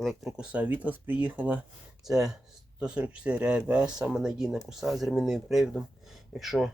електрокоса Вітлс приїхала. Це 144 АБС, саме надійна коса з ремінним приводом. Якщо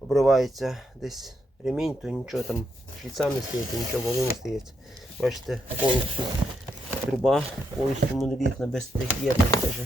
обривається десь ремінь, то нічого там шліця не стається, нічого валу не стається. Бачите, повністю труба, повністю монолітна, без тих є, там теж.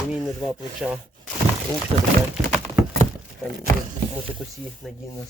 Ремінь на два плеча, ручка така. Там мотокосі надійно,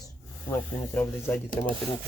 не треба десь ззаді тримати руку.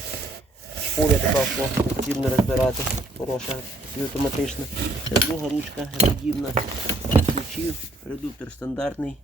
Шпуля така, потрібно розбирати, хороша і автоматична. Друга ручка подібна. Ключів, редуктор стандартний,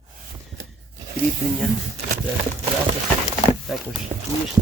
кріплення, це захист, також ніж.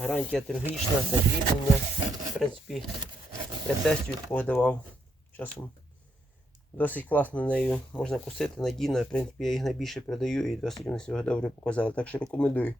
Гарантія трьохрічна, це кріплення. В принципі, я тестів подавав часом. Досить класно нею можна косити, надійно. В принципі, я їх найбільше продаю і досить вони себе добре показали. Так що рекомендую.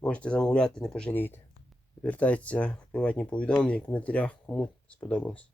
Можете замовляти, не пожалієте. Звертайтеся в приватні повідомлення, в коментарях, кому сподобалось.